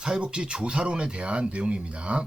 사회복지 조사론에 대한 내용입니다.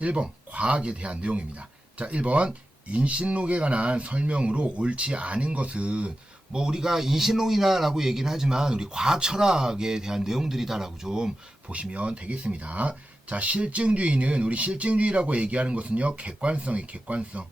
1번 과학에 대한 내용입니다. 자, 1번 인신록에 관한 설명으로 옳지 않은 것은 뭐 우리가 인신록이라고 얘기를 하지만 우리 과학 철학에 대한 내용들이다라고 좀 보시면 되겠습니다. 자, 실증주의는 우리 실증주의라고 얘기하는 것은요. 객관성이 객관성.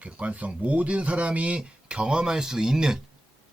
객관성 모든 사람이 경험할 수 있는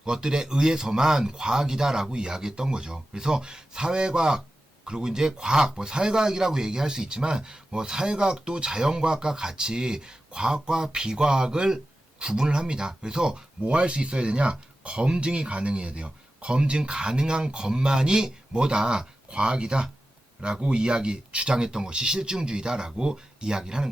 것들에 의해서만 과학이다라고 이야기했던 거죠. 그래서 사회과학 그리고 이제 과학, 뭐 사회과학이라고 얘기할 수 있지만 뭐 사회과학도 자연과학과 같이 과학과 비과학을 구분을 합니다. 그래서 뭐 할 수 있어야 되냐? 검증이 가능해야 돼요. 검증 가능한 것만이 뭐다? 과학이다. 라고 이야기 주장했던 것이 실증주의다라고 이야기를 하는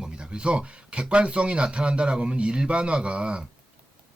겁니다. 그래서 객관성이 나타난다라고 하면 일반화가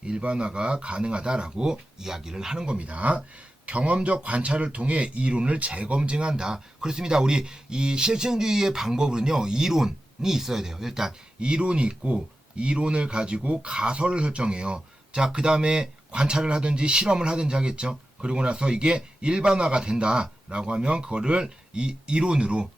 일반화가 가능하다라고 이야기를 하는 겁니다. 경험적 관찰을 통해 이론을 재검증한다. 그렇습니다. 우리 이 실증주의의 방법은요. 이론이 있어야 돼요. 일단 이론이 있고 이론을 가지고 가설을 설정해요. 자, 그 다음에 관찰을 하든지 실험을 하든지 하겠죠. 그리고 나서 이게 일반화가 된다라고 하면 그거를 이 이론으로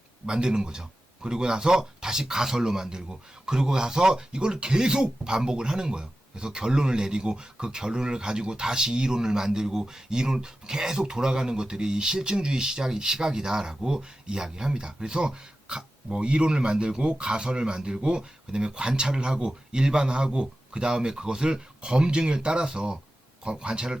만드는 거죠. 그리고 나서 다시 가설로 만들고 그리고 나서 이걸 계속 반복을 하는 거예요. 그래서 결론을 내리고 그 결론을 가지고 다시 이론을 만들고 이론 계속 돌아가는 것들이 이 실증주의 시작이 시각이다라고 이야기를 합니다. 그래서 가- 뭐 이론을 만들고 가설을 만들고 그다음에 관찰을 하고 일반화하고 그 다음에 그것을 검증을 따라서 거- 관찰을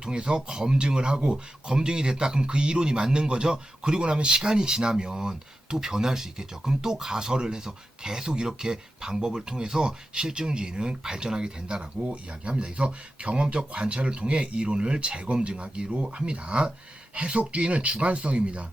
통해서 검증을 하고 검증이 됐다. 그럼 그 이론이 맞는 거죠? 그리고 나면 시간이 지나면 또 변할 수 있겠죠. 그럼 또 가설을 해서 계속 이렇게 방법을 통해서 실증주의는 발전하게 된다라고 이야기합니다. 그래서 경험적 관찰을 통해 이론을 재검증하기로 합니다. 해석주의는 주관성입니다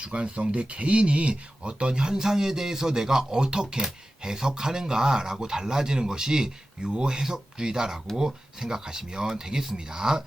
주관성 내 개인이 어떤 현상에 대해서 내가 어떻게 해석하는가라고 달라지는 것이 요 해석주의다라고 생각하시면 되겠습니다.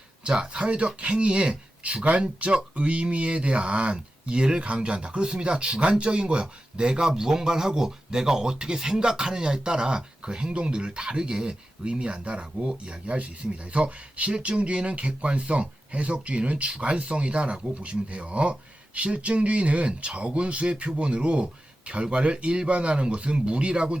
자, 사회적 행위의 주관적 의미에 대한 이해를 강조한다. 그렇습니다. 주관적인 거예요. 내가 무언가를 하고 내가 어떻게 생각하느냐에 따라 그 행동들을 다르게 의미한다라고 이야기할 수 있습니다. 그래서 실증주의는 객관성, 해석주의는 주관성이다라고 보시면 돼요. 실증주의는 적은 수의 표본으로 결과를 일반화하는 것은 무리라고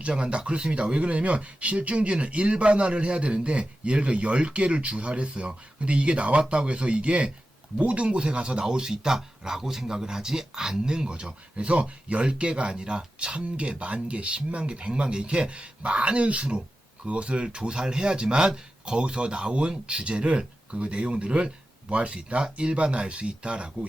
주장한다. 그렇습니다. 왜 그러냐면 실증주의는 일반화를 해야 되는데 예를 들어 10개를 주사를 했어요. 근데 이게 나왔다고 해서 이게 모든 곳에 가서 나올 수 있다라고 생각을 하지 않는 거죠. 그래서 10개가 아니라 1000개, 만개, 10만 개, 100만 개 이렇게 많은 수로 그것을 조사를 해야지만 거기서 나온 주제를 그 내용들을 뭐 할 수 있다? 일반화할 수 있다라고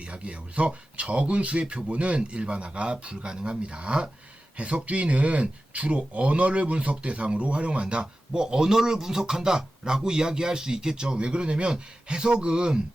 이야기해요. 그래서 적은 수의 표본은 일반화가 불가능합니다. 해석주의는 주로 언어를 분석 대상으로 활용한다. 뭐 언어를 분석한다 라고 이야기할 수 있겠죠. 왜 그러냐면 해석은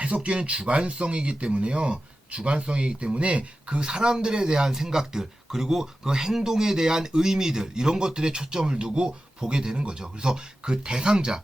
해석주의는 주관성이기 때문에요. 주관성이기 때문에 그 사람들에 대한 생각들 그리고 그 행동에 대한 의미들 이런 것들에 초점을 두고 보게 되는 거죠. 그래서 그 대상자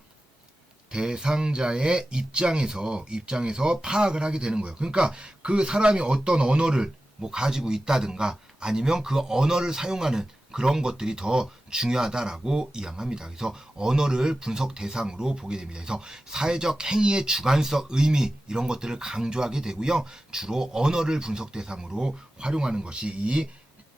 대상자의 입장에서 입장에서 파악을 하게 되는 거예요. 그러니까 그 사람이 어떤 언어를 뭐 가지고 있다든가 아니면 그 언어를 사용하는 그런 것들이 더 중요하다라고 이야기합니다. 그래서 언어를 분석 대상으로 보게 됩니다. 그래서 사회적 행위의 주관성, 의미 이런 것들을 강조하게 되고요. 주로 언어를 분석 대상으로 활용하는 것이 이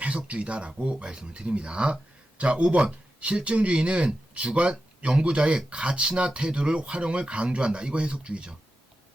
해석주의다라고 말씀을 드립니다. 자, 5번. 실증주의는 주관 연구자의 가치나 태도를 활용을 강조한다. 이거 해석주의죠.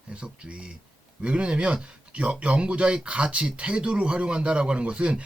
해석주의. 왜 그러냐면 여- 연구자의 가치, 태도를 활용한다라고 하는 것은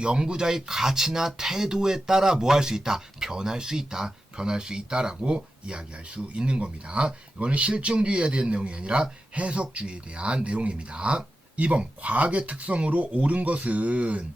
연구자의 가치나 태도에 따라 뭐 할 수 있다? 변할 수 있다. 변할 수 있다라고 이야기할 수 있는 겁니다. 이거는 실증주의에 대한 내용이 아니라 해석주의에 대한 내용입니다. 2번 과학의 특성으로 옳은 것은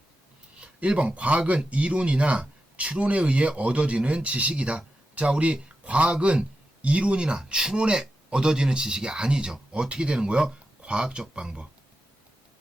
1번 과학은 이론이나 추론에 의해 얻어지는 지식이다. 자, 우리 과학은 이론이나 추론에 얻어지는 지식이 아니죠. 어떻게 되는 거예요? 과학적 방법.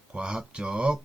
과학적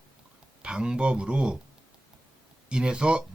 방법으로 인해서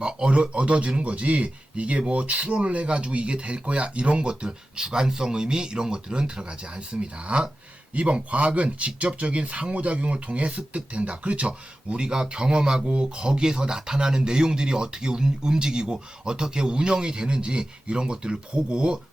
얻어지는 거지. 이게 뭐 추론을 해가지고 이게 될 거야. 이런 것들, 주관성 의미 이런 것들은 들어가지 않습니다. 2번 과학은 직접적인 상호작용을 통해 습득된다. 그렇죠. 우리가 경험하고 거기에서 나타나는 내용들이 어떻게 움- 움직이고 어떻게 운영이 되는지 이런 것들을 보고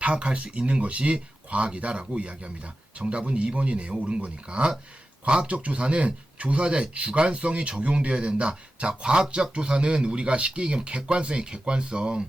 파악할 수 있는 것이 과학이다라고 이야기합니다. 정답은 2번이네요. 옳은 거니까. 과학적 조사는 조사자의 주관성이 적용되어야 된다. 자, 과학적 조사는 우리가 쉽게 얘기하면 객관성이 객관성.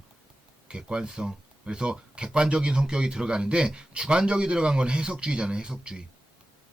객관성. 그래서 객관적인 성격이 들어가는데 주관적이 들어간 건 해석주의잖아요. 해석주의.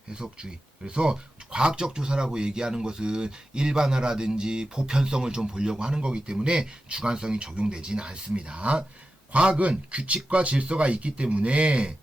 해석주의. 그래서 과학적 조사라고 얘기하는 것은 일반화라든지 보편성을 좀 보려고 하는 거기 때문에 주관성이 적용되지는 않습니다. 과학은 규칙과 질서가 있기 때문에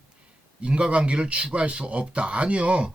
인과관계를 추구할 수 없다. 아니요.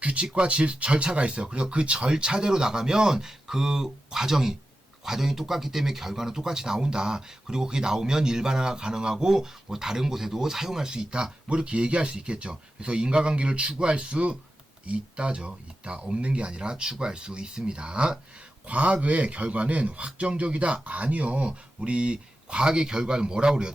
규칙과 질, 절차가 있어요. 그래서 그 절차대로 나가면 그 과정이 과정이 똑같기 때문에 결과는 똑같이 나온다. 그리고 그게 나오면 일반화가 가능하고 뭐 다른 곳에도 사용할 수 있다. 뭐 이렇게 얘기할 수 있겠죠. 그래서 인과관계를 추구할 수 있다죠. 있다. 없는 게 아니라 추구할 수 있습니다. 과학의 결과는 확정적이다. 아니요. 우리 과학의 결과는 뭐라고 그래요?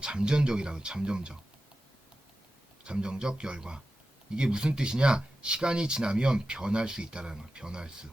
잠정적이라고. 잠정적. 잠정적 결과. 이게 무슨 뜻이냐? 시간이 지나면 변할 수 있다라는 거예요. 변할 수.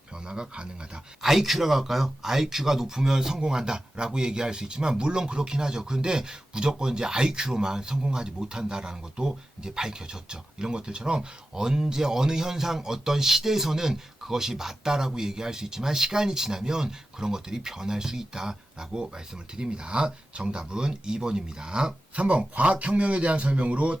변화가 가능하다. IQ라고 할까요? IQ가 높으면 성공한다라고 얘기할 수 있지만 물론 그렇긴 하죠. 그런데 무조건 이제 IQ로만 성공하지 못한다라는 것도 이제 밝혀졌죠. 이런 것들처럼 언제 어느 현상 어떤 시대에서는 그것이 맞다라고 얘기할 수 있지만 시간이 지나면 그런 것들이 변할 수 있다라고 말씀을 드립니다. 정답은 2번입니다. 3번 과학혁명에 대한 설명으로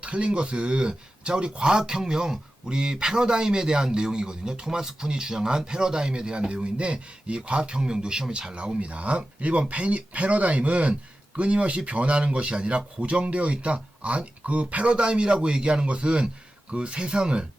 틀린 것은 자 우리 과학혁명 우리 패러다임에 대한 내용이거든요. 토마스 쿤이 주장한 패러다임에 대한 내용인데 이 과학혁명도 시험에 잘 나옵니다. 1번 페니, 패러다임은 끊임없이 변하는 것이 아니라 고정되어 있다. 아니 그 패러다임이라고 얘기하는 것은 그 세상을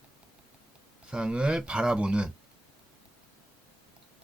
세상을 바라보는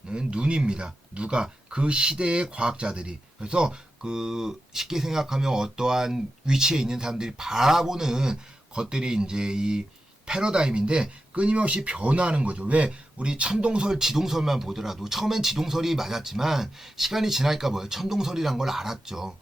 눈입니다. 누가 그 시대의 과학자들이 그래서 그 쉽게 생각하면 어떠한 위치에 있는 사람들이 바라보는 것들이 이제 이 패러다임인데 끊임없이 변화하는 거죠. 왜 우리 천동설, 지동설만 보더라도 처음엔 지동설이 맞았지만 시간이 지나니까 뭐예요? 천동설이란 걸 알았죠.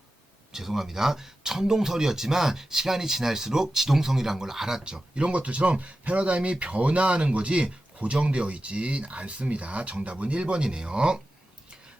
죄송합니다. 천동설이었지만 시간이 지날수록 지동성이란 걸 알았죠. 이런 것들처럼 패러다임이 변화하는 거지 고정되어 있진 않습니다. 정답은 1번이네요.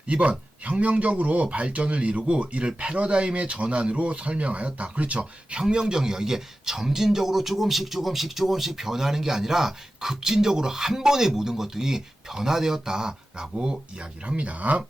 2번 혁명적으로 발전을 이루고 이를 패러다임의 전환으로 설명하였다. 그렇죠. 혁명적이요. 이게 점진적으로 조금씩 조금씩 조금씩 변하는 게 아니라 급진적으로 한 번에 모든 것들이 변화되었다라고 이야기를 합니다.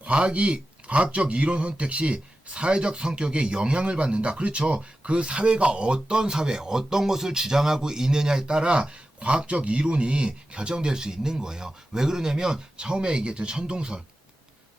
과학이 과학적 이론 선택 시 사회적 성격에 영향을 받는다. 그렇죠. 그 사회가 어떤 사회, 어떤 것을 주장하고 있느냐에 따라 과학적 이론이 결정될 수 있는 거예요. 왜 그러냐면 처음에 얘기했죠. 천동설.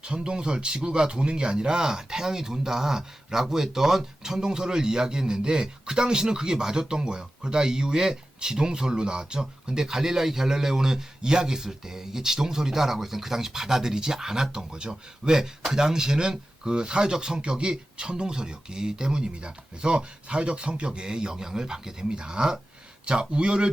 천동설 지구가 도는 게 아니라 태양이 돈다라고 했던 천동설을 이야기했는데 그 당시는 그게 맞았던 거예요. 그러다 이후에 지동설로 나왔죠. 근데 갈릴라이 갈릴레오는 이야기했을 때 이게 지동설이다라고 해서 그 당시 받아들이지 않았던 거죠. 왜? 그 당시에는 그 사회적 성격이 천동설이었기 때문입니다. 그래서 사회적 성격에 영향을 받게 됩니다. 자, 우열을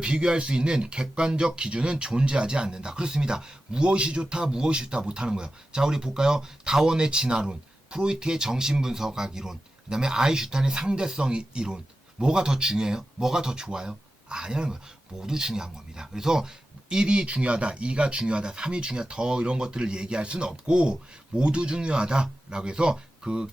비교할 수 있는 객관적 기준은 존재하지 않는다. 그렇습니다. 무엇이 좋다, 무엇이 좋다 못하는 거예요. 자, 우리 볼까요? 다원의 진화론, 프로이트의 정신분석학 이론, 그 다음에 아이슈탄의 상대성 이론. 뭐가 더 중요해요? 뭐가 더 좋아요? 아니라는 거예요. 모두 중요한 겁니다. 그래서 1이 중요하다, 2가 중요하다, 3이 중요하다, 더 이런 것들을 얘기할 수는 없고 모두 중요하다라고 해서 그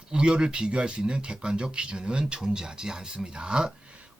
우열을 비교할 수 있는 객관적 기준은 존재하지 않습니다.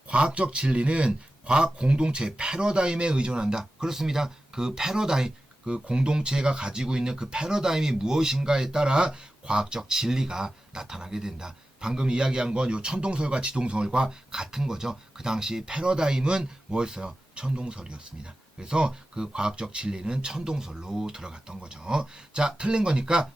과학적 진리는 과학 공동체 패러다임에 의존한다. 그렇습니다. 그 패러다임, 그 공동체가 가지고 있는 그 패러다임이 무엇인가에 따라 과학적 진리가 나타나게 된다. 방금 이야기한 건 요 천동설과 지동설과 같은 거죠. 그 당시 패러다임은 뭐였어요? 천동설이었습니다. 그래서 그 과학적 진리는 천동설로 들어갔던 거죠. 자, 틀린 거니까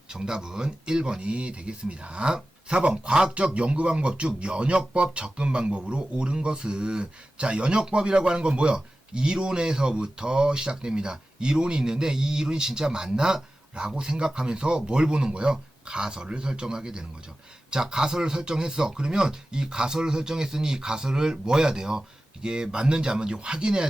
정답은 1번이 되겠습니다. 4번 과학적 연구 방법 중 연역법 접근 방법으로 옳은 것은 자 연역법이라고 하는 건 뭐요? 이론에서부터 시작됩니다. 이론이 있는데 이 이론이 진짜 맞나? 라고 생각하면서 뭘 보는 거예요? 가설을 설정하게 되는 거죠. 자 가설을 설정했어. 그러면 이 가설을 설정했으니 이 가설을 뭐 해야 돼요? 이게 맞는지 안 맞는지 확인해야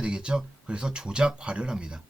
되겠죠? 그래서 조작화를 합니다.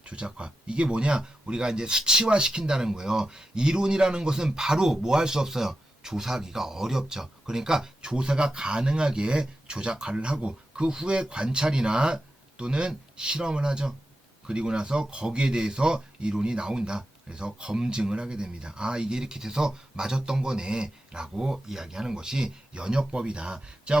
조작화. 이게 뭐냐? 우리가 이제 수치화 시킨다는 거예요. 이론이라는 것은 바로 뭐 할 수 없어요. 조사하기가 어렵죠. 그러니까 조사가 가능하게 조작화를 하고 그 후에 관찰이나 또는 실험을 하죠. 그리고 나서 거기에 대해서 이론이 나온다. 그래서 검증을 하게 됩니다. 아, 이게 이렇게 돼서 맞았던 거네. 라고 이야기하는 것이 연역법이다. 자,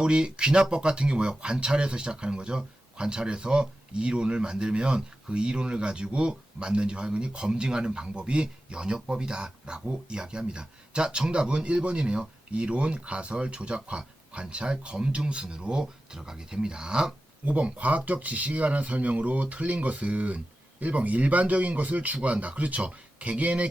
우리 귀납법 같은 게 뭐예요? 관찰에서 시작하는 거죠. 관찰해서 이론을 만들면 그 이론을 가지고 맞는지 확인이 검증하는 방법이 연역법이다라고 이야기합니다. 자, 정답은 1번이네요. 이론, 가설, 조작화, 관찰, 검증 순으로 들어가게 됩니다. 5번 과학적 지식에 관한 설명으로 틀린 것은 1번 일반적인 것을 추구한다. 그렇죠. 개개인의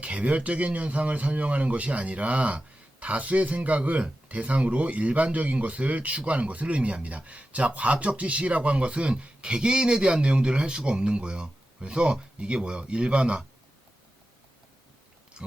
개별적인 현상을 설명하는 것이 아니라 다수의 생각을 대상으로 일반적인 것을 추구하는 것을 의미합니다. 자, 과학적 지식이라고 한 것은 개개인에 대한 내용들을 할 수가 없는 거예요. 그래서 이게 뭐예요? 일반화.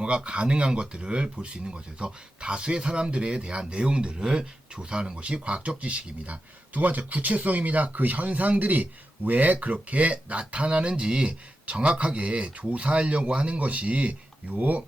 가 가능한 것들을 볼 수 있는 것에서 다수의 사람들에 대한 내용들을 조사하는 것이 과학적 지식입니다. 두 번째, 구체성입니다. 그 현상들이 왜 그렇게 나타나는지 정확하게 조사하려고 하는 것이 요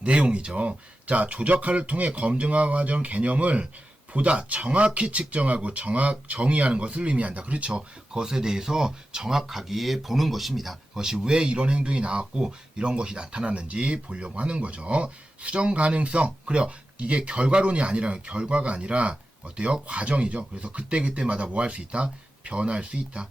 내용이죠. 자, 조적화를 통해 검증화 과정 개념을 보다 정확히 측정하고 정확 정의하는 것을 의미한다. 그렇죠. 그것에 대해서 정확하게 보는 것입니다. 그것이 왜 이런 행동이 나왔고 이런 것이 나타나는지 보려고 하는 거죠. 수정 가능성. 그래요. 이게 결과론이 아니라 결과가 아니라 어때요? 과정이죠. 그래서 그때 그때마다 뭐 할 수 있다? 변화할 수 있다.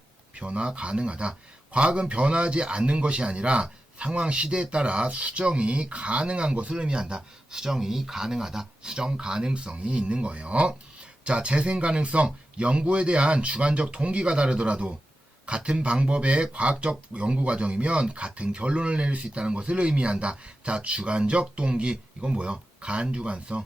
변화 가능하다. 과학은 변화하지 않는 것이 아니라 상황 시대에 따라 수정이 가능한 것을 의미한다. 수정이 가능하다. 수정 가능성이 있는 거예요. 자, 재생 가능성. 연구에 대한 주관적 동기가 다르더라도 같은 방법의 과학적 연구 과정이면 같은 결론을 내릴 수 있다는 것을 의미한다. 자, 주관적 동기. 이건 뭐예요? 간주관성.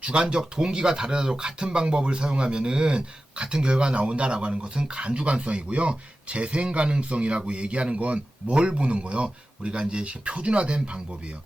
주관적 동기가 다르더라도 같은 방법을 사용하면은 같은 결과가 나온다라고 하는 것은 간주관성이고요. 재생 가능성이라고 얘기하는 건 뭘 보는 거요? 우리가 이제 표준화된 방법이에요.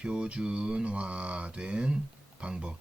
표준화된 방법.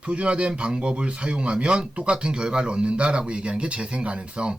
표준화된 방법을 사용하면 똑같은 결과를 얻는다라고 얘기하는 게 재생 가능성.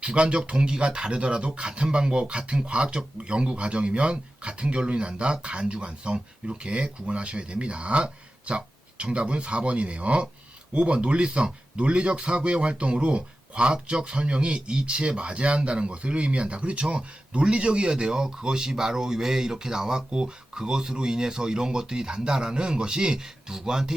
주관적 동기가 다르더라도 같은 방법, 같은 과학적 연구 과정이면 같은 결론이 난다. 간주관성. 이렇게 구분하셔야 됩니다. 자, 정답은 4번이네요. 5번 논리성. 논리적 사고의 활동으로 과학적 설명이 이치에 맞아야 한다는 것을 의미한다. 그렇죠. 논리적이어야 돼요. 그것이 바로 왜 이렇게 나왔고 그것으로 인해서 이런 것들이 단다라는 것이 누구한테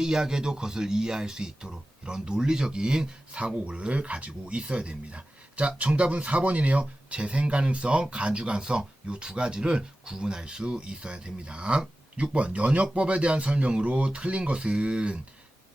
이야기해도 그것을 이해할 수 있도록 이런 논리적인 사고를 가지고 있어야 됩니다. 자, 정답은 4번이네요. 재생 가능성, 간주관성 이 두 가지를 구분할 수 있어야 됩니다. 6번 연역법에 대한 설명으로 틀린 것은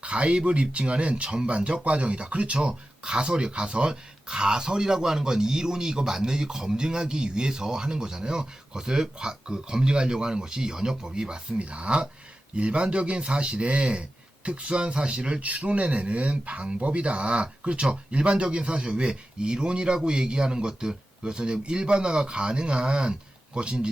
가입을 입증하는 전반적 과정이다. 그렇죠. 가설이요, 가설. 가설이라고 하는 건 이론이 이거 맞는지 검증하기 위해서 하는 거잖아요. 그것을 과- 그 검증하려고 하는 것이 연역법이 맞습니다. 일반적인 사실에 특수한 사실을 추론해내는 방법이다. 그렇죠. 일반적인 사실 왜 이론이라고 얘기하는 것들 그래서 이제 일반화가 가능한 것인지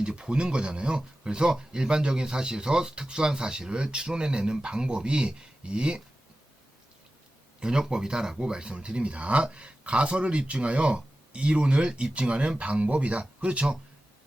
이제 보는 거잖아요. 그래서 일반적인 사실에서 특수한 사실을 추론해내는 방법이 이 연역법이다라고 말씀을 드립니다. 가설을 입증하여 이론을 입증하는 방법이다. 그렇죠.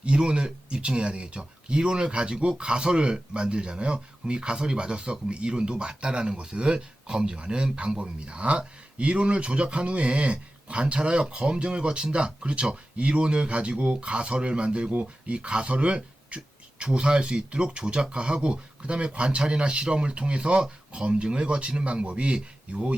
이론을 입증해야 되겠죠. 이론을 가지고 가설을 만들잖아요. 그럼 이 가설이 맞았어. 그럼 이론도 맞다라는 것을 검증하는 방법입니다. 이론을 조작한 후에 관찰하여 검증을 거친다. 그렇죠. 이론을 가지고 가설을 만들고 이 가설을 조- 조사할 수 있도록 조작화하고 그 다음에 관찰이나 실험을 통해서 검증을 거치는 방법이 요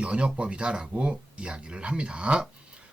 연역법이다라고 이야기를 합니다.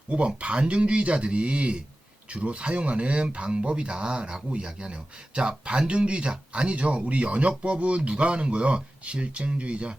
5번 반증주의자들이 주로 사용하는 방법이다라고 이야기하네요. 자, 반증주의자 아니죠. 우리 연역법은 누가 하는 거요? 실증주의자.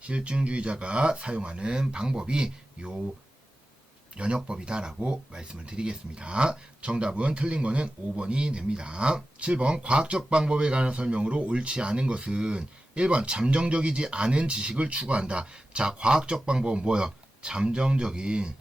실증주의자가 사용하는 방법이 요 연역법이다라고 말씀을 드리겠습니다. 정답은 틀린 거는 5번이 됩니다. 7번 과학적 방법에 관한 설명으로 옳지 않은 것은 1번 잠정적이지 않은 지식을 추구한다. 자, 과학적 방법은 뭐예요? 잠정적인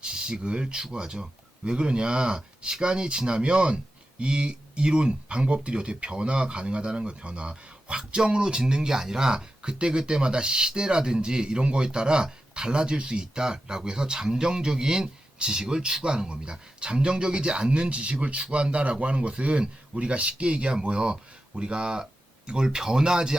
지식을 추구하죠. 왜 그러냐? 시간이 지나면 이 이론 방법들이 어떻게 변화가 가능하다는 거예요. 변화. 확정으로 짓는 게 아니라 그때그때마다 시대라든지 이런 거에 따라 달라질 수 있다라고 해서 잠정적인 지식을 추구하는 겁니다. 잠정적이지 않는 지식을 추구한다라고 하는 것은 우리가 쉽게 얘기하면 뭐요? 우리가 이걸 변화하지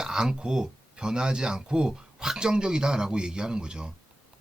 않고 변화하지 않고 확정적이다라고 얘기하는 거죠.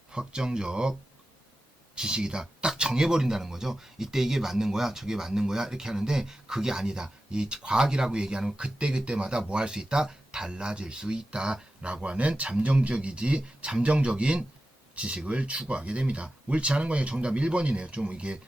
확정적 지식이다. 딱 정해버린다는 거죠. 이때 이게 맞는 거야, 저게 맞는 거야 이렇게 하는데 그게 아니다. 이 과학이라고 얘기하는 그때 그때마다 뭐 할 수 있다, 달라질 수 있다 라고 하는 잠정적이지 잠정적인 지식을 추구하게 됩니다. 옳지 않은 거에 정답 1번이네요. 좀 이게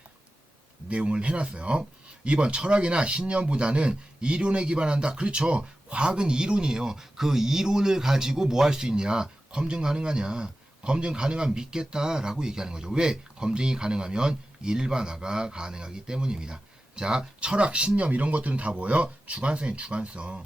내용을 해놨어요. 2번 철학이나 신념보다는 이론에 기반한다. 그렇죠. 과학은 이론이에요. 그 이론을 가지고 뭐 할 수 있냐? 검증 가능하냐? 검증 가능하면 믿겠다라고 얘기하는 거죠. 왜? 검증이 가능하면 일반화가 가능하기 때문입니다. 자, 철학, 신념 이런 것들은 다 뭐예요? 주관성이 주관성.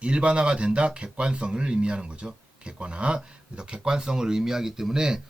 일반화가 된다. 객관성을 의미하는 거죠. 객관화. 그래서 객관성을 의미하기 때문에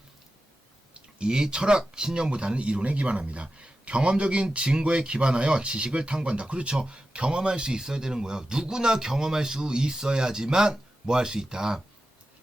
이 철학 신념보다는 이론에 기반합니다. 경험적인 증거에 기반하여 지식을 탐구한다. 그렇죠. 경험할 수 있어야 되는 거예요. 누구나 경험할 수 있어야지만 뭐 할 수 있다.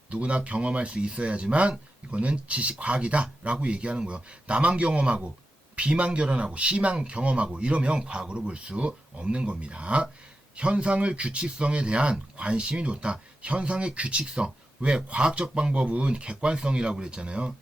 누구나 경험할 수 있어야지만 이거는 지식 과학이다라고 얘기하는 거예요. 나만 경험하고 비만 결혼하고 시만 경험하고 이러면 과학으로 볼 수 없는 겁니다. 현상을 규칙성에 대한 관심이 높다. 현상의 규칙성. 왜 과학적 방법은 객관성이라고 그랬잖아요.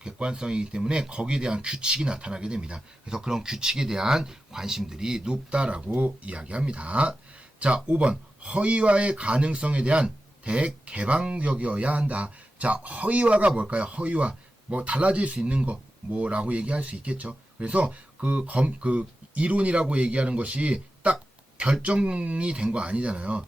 객관성이기 때문에 거기에 대한 규칙이 나타나게 됩니다. 그래서 그런 규칙에 대한 관심들이 높다라고 이야기합니다. 자, 5번. 허위화의 가능성에 대한 대개방적이어야 한다. 자, 허위화가 뭘까요? 허위화. 뭐 달라질 수 있는 거 뭐라고 얘기할 수 있겠죠. 그래서 그 검 그 이론이라고 얘기하는 것이 딱 결정이 된 거 아니잖아요.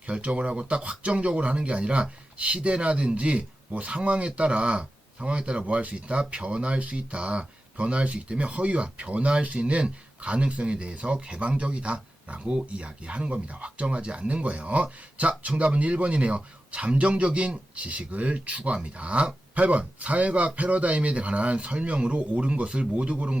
결정을 하고 딱 확정적으로 하는 게 아니라 시대라든지 뭐 상황에 따라 상황에 따라 뭐 할 수 있다? 변화할 수 있다. 변화할 수 있기 때문에 허위와 변화할 수 있는 가능성에 대해서 개방적이다. 라고 이야기하는 겁니다. 확정하지 않는 거예요. 자, 정답은 1번이네요. 잠정적인 지식을 추구합니다. 8번. 사회과학 패러다임에 관한 설명으로 옳은 것을 모두 고른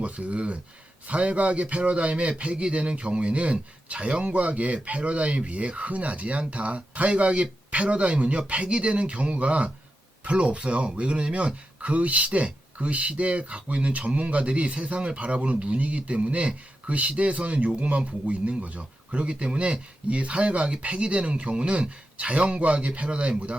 것은 사회과학의 패러다임에 폐기되는 경우에는 자연과학의 패러다임에 비해 흔하지 않다. 사회과학의 패러다임은요, 폐기되는 경우가 별로 없어요. 왜 그러냐면 그 시대, 그 시대에 갖고 있는 전문가들이 세상을 바라보는 눈이기 때문에 그 시대에서는 요거만 보고 있는 거죠. 그렇기 때문에 이 사회과학이 폐기되는 경우는 자연과학의 패러다임보다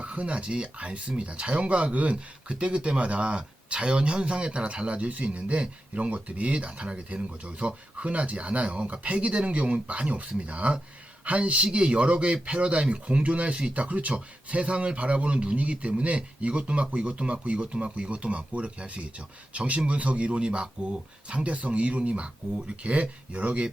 흔하지 않습니다. 자연과학은 그때그때마다 자연 현상에 따라 달라질 수 있는데 이런 것들이 나타나게 되는 거죠. 그래서 흔하지 않아요. 그러니까 폐기되는 경우는 많이 없습니다. 한 시기에 여러 개의 패러다임이 공존할 수 있다. 그렇죠. 세상을 바라보는 눈이기 때문에 이것도 맞고 이것도 맞고 이것도 맞고 이것도 맞고 이렇게 할 수 있겠죠. 정신분석 이론이 맞고 상대성 이론이 맞고 이렇게 여러 개의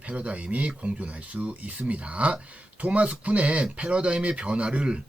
패러다임이 공존할 수 있습니다. 토마스 쿤의 패러다임의 변화를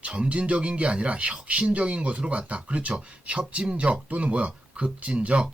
점진적인 게 아니라 혁신적인 것으로 봤다. 그렇죠. 혁진적 또는 뭐야? 급진적.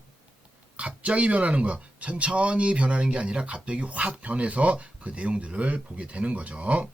갑자기 변하는 거야. 천천히 변하는 게 아니라 갑자기 확 변해서 그 내용들을 보게 되는 거죠.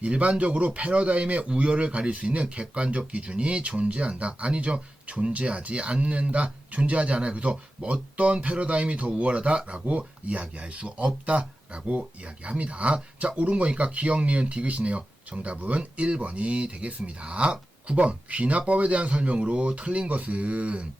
일반적으로 패러다임의 우열을 가릴 수 있는 객관적 기준이 존재한다. 아니죠. 존재하지 않는다. 존재하지 않아요. 그래서 뭐 어떤 패러다임이 더 우월하다라고 이야기할 수 없다라고 이야기합니다. 자, 옳은 거니까 기억, 니은, 디귿이네요. 정답은 1번이 되겠습니다. 9번 귀납법에 대한 설명으로 틀린 것은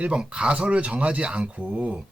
1번 가설을 정하지 않고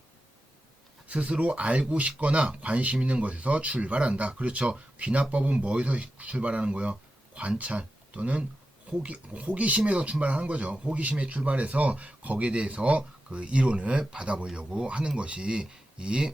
스스로 알고 싶거나 관심 있는 것에서 출발한다. 그렇죠. 귀납법은 뭐에서 출발하는 거예요? 관찰 또는 호기, 호기심에서 출발하는 거죠. 호기심에 출발해서 거기에 대해서 그 이론을 받아보려고 하는 것이 이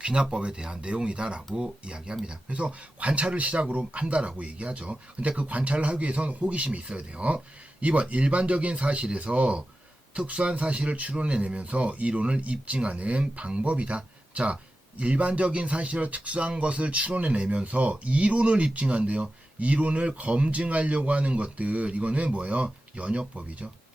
귀납법에 대한 내용이다라고 이야기합니다. 그래서 관찰을 시작으로 한다라고 얘기하죠. 근데 그 관찰을 하기 위해서는 호기심이 있어야 돼요. 2번 일반적인 사실에서 특수한 사실을 추론해내면서 이론을 입증하는 방법이다. 자, 일반적인 사실을 특수한 것을 추론해내면서 이론을 입증한대요. 이론을 검증하려고 하는 것들 이거는 뭐예요? 연역법이죠.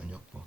연역법.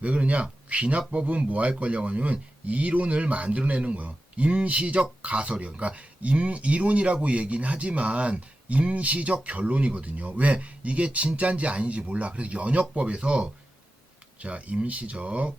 왜 그러냐? 귀납법은 뭐 할 거냐고 하냐면 이론을 만들어내는 거예요. 임시적 가설이요. 그러니까 임, 이론이라고 얘기는 하지만 임시적 결론이거든요. 왜? 이게 진짜인지 아닌지 몰라. 그래서 연역법에서 자, 임시적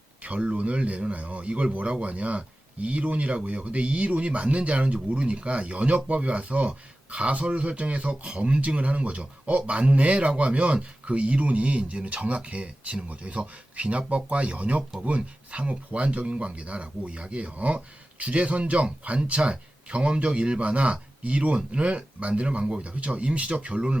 결론을 내려놔요. 이걸 뭐라고 하냐? 이론이라고 해요. 근데 이 이론이 맞는지 아닌지 모르니까 연역법이 와서 가설을 설정해서 검증을 하는 거죠. 어, 맞네? 라고 하면 그 이론이 이제는 정확해지는 거죠. 그래서 귀납법과 연역법은 상호 보완적인 관계다라고 이야기해요. 주제 선정, 관찰, 경험적 일반화, 이론을 만드는 방법이다. 그렇죠? 임시적 결론을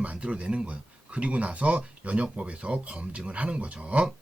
만들어내는 거예요. 그리고 나서 연역법에서 검증을 하는 거죠.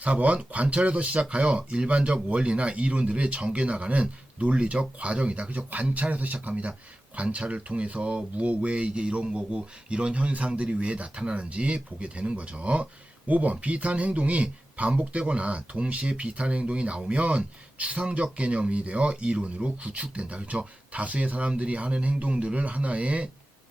4번 관찰에서 시작하여 일반적 원리나 이론들을 정겨나가는 논리적 과정이다. 그죠? 관찰에서 시작합니다. 관찰을 통해서 무엇 왜 이게 이런 거고 이런 현상들이 왜 나타나는지 보게 되는 거죠. 5번 비슷한 행동이 반복되거나 동시에 비슷한 행동이 나오면 추상적 개념이 되어 이론으로 구축된다. 그렇죠? 다수의 사람들이 하는 행동들을 하나의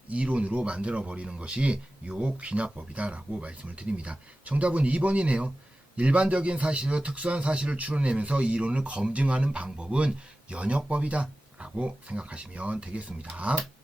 이론으로 만들어 버리는 것이 요 귀납법이다라고 말씀을 드립니다. 정답은 2번이네요. 일반적인 사실을 특수한 사실을 추론내면서 이론을 검증하는 방법은 연역법이다라고 생각하시면 되겠습니다.